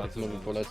A nowy co-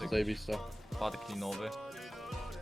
zajebista. Park linowy.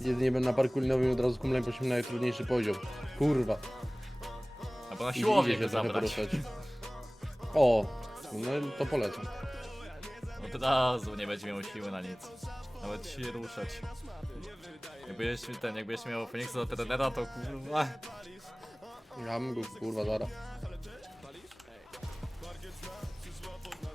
Jedynie będę na parku linowym od razu kumlem prosimy na najtrudniejszy poziom. Kurwa. Albo na siłownię go się trochę zabrać. poruszać. O, no to polecam. Od razu nie będzie miał siły na nic. Nawet się ruszać. Jakby jeszcze ten, jakby jeszcze miał Phoenixa do trenera, to kurwa. Ja bym go kurwa zara.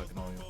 Kurwa gnoju.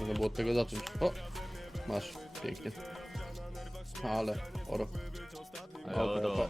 Można było od tego zacząć. O! Masz, pięknie. Ale, oro. Ale Opa, oro.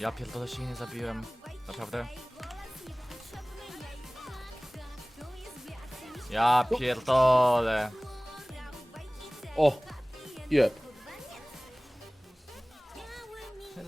Ja pierdolę się nie zabiłem. Naprawdę? Ja pierdolę. O! Jeb.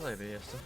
Zajdę jeszcze.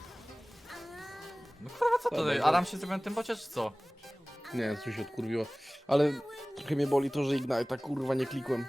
No kurwa, co to? Dobra, jest? Adam się zrobił tym bocie, czy co? Nie, coś się odkurwiło. Ale trochę mnie boli to, że Ignite'a kurwa nie klikłem.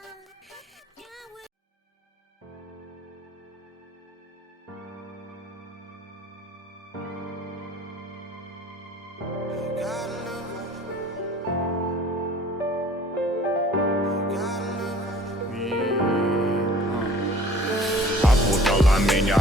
Aku to lamienia,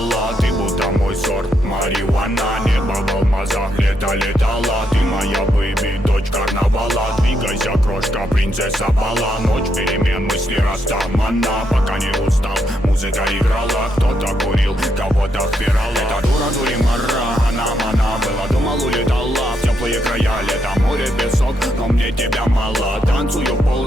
окутала Ты будто мой сорт марихуана Небо в алмазах, лето летала. Ты моя бэйби, дочь карнавала Двигайся, крошка, принцесса бала. Ночь перемен, мысли растамана Пока не устал, музыка играла. Кто-то курил, кого-то впирал. Это дура, дури, мара, она мана Была, думал, улетала. В теплые края Лето, море, песок, но мне тебя мало. Танцую в пол,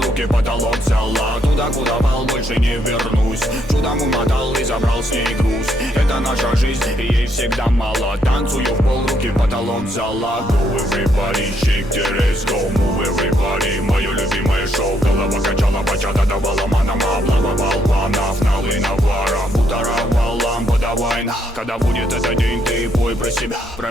руки потолок взяла. Туда, куда пал, больше не вернусь. Чудом умотал и забрал с ней груз Это наша жизнь, и ей всегда мало. Танцую в пол, руки потолок взяла Go everybody, shake the ass, go move everybody Мое любимое шоу, голова качала, бачата давала манам Облава болванов, налы навара Будоровал лампа, давай Когда будет этот день, ты пой про себя. Про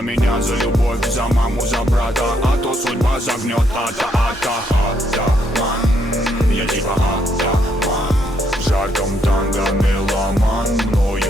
меня за любовь, за маму, за брата. А то судьба загнет ата, ата, атаман Я типа атаман В жарком танго меломан. Мною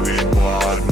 правит бармен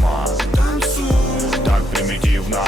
Так примитивно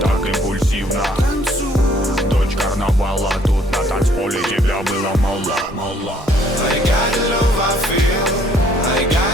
Так импульсивно. Дочь карнавала Тут на танцполе тебя было мало, I got love I feel. I got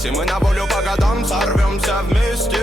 куролесим Мы на волю по годам сорвемся вместе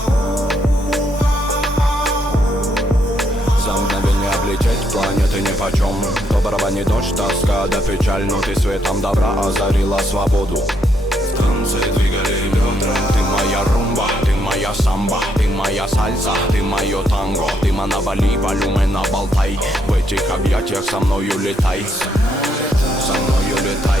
За мгновение облететь планеты нипочем То барабанит дождь, тоска да печаль Но ты светом добра озарила свободу. В танце двигали бедра моя румба, ты моя самба Ты моя сальса, ты мое танго Ты монобали, валюме на болтай В этих объятиях со мною летай Со мною летай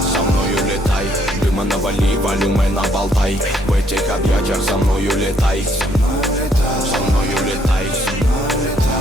Со мною летай Дыма навали, валюме на болтай В этих объятиях со мною летай Со мною летай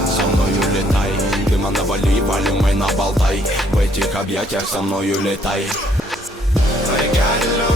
Со мною летай Дыма навали, валюме на болтай В этих объятиях со мною летай I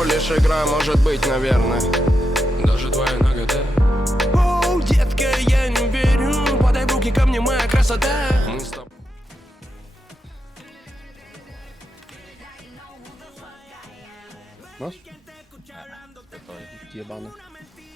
всего лишь игра, может быть, наверное Даже твоя нагота Оу, детка, я не верю Подай в руки ко мне, моя красота Мы с тобой.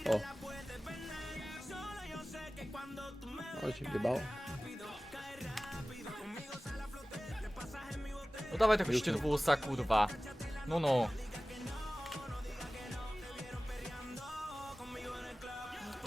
O. Ale się wjebało. No dawaj tego ścierwusa kurwa. No no.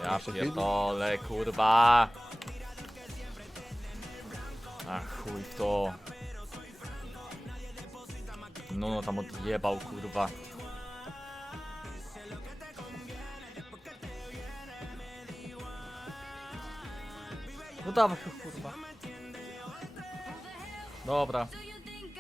Ja Jeszcze film? pierdolę, kurwa. A chuj to. No no tam odjebał, kurwa. No dawaj, kurwa. Dobra.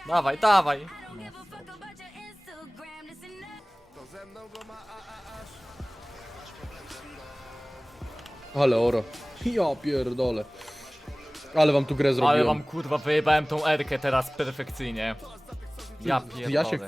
Dawaj, dawaj. Ale oro. Ja pierdolę. Ale wam tu grę zrobiłem. Ale wam kurwa wyjebałem tą Erkę teraz perfekcyjnie. Ja pierdolę. ja, się,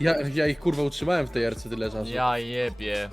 ja, ja ich kurwa utrzymałem w tej erce tyle czasu. Ja jebie.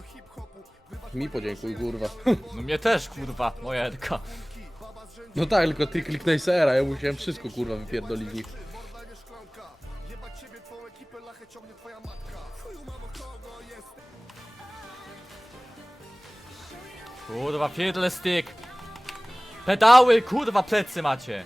Mi podziękuj kurwa. No mnie też kurwa, moja Erka. No tak, tylko ty kliknąłeś sera, ja musiałem wszystko kurwa wypierdolić nich. Kurwa, fiddle stick. Pedały, kurwa, plecy macie.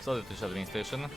Co ty też administration?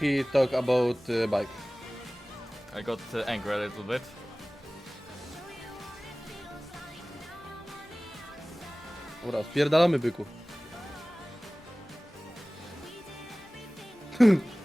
He talk about uh, bike. I got uh, angry a little bit. Dobra, spierdalamy byku.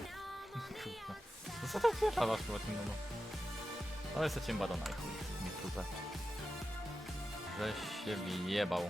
No co tak wjeżdża wasz chyba tym no. Jest cię badona i chuj, trudne. Żeś się wyjebał.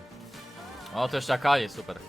O, to jeszcze Akali, super.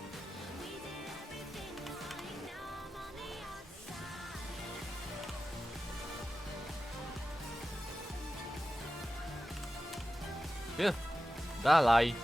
Dalej.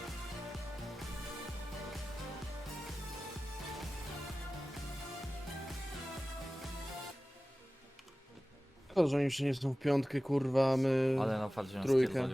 To, że oni jeszcze nie są w piątkę, kurwa, my... Ale na że ją Trójkę.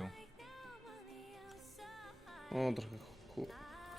O, trochę chu...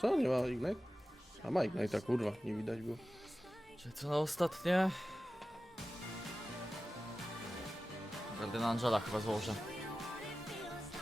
Co? Nie ma Ignite? A ma Ignite'a, kurwa, nie widać go. Czy co na ostatnie? Gardyna Angela chyba złożę.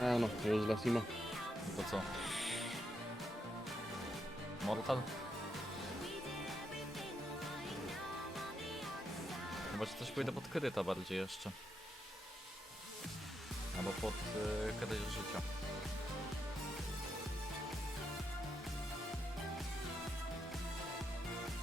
A no, już z Lasima. No to co? Mortal? Chyba, że coś pójdę pod kryta bardziej jeszcze. Albo pod y, kredyt życia.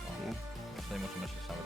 O, już nie muszę myśleć nawet.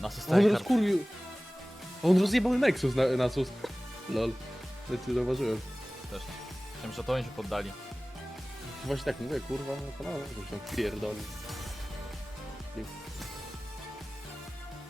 Na On systemie rozkurwił... On rozjebał Nexus na, na sus. Lol. Nawet nie zauważyłem. też. Myślałem, że to oni się poddali. Właśnie tak mówię, kurwa, no to nawet już tam pierdoli.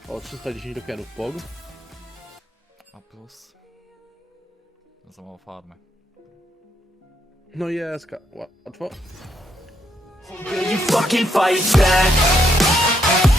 O, 310 tokenów, pog. A plus... Za mało farmy. No jest, ka- łatwo. you fucking fight back? Will you fucking fight back?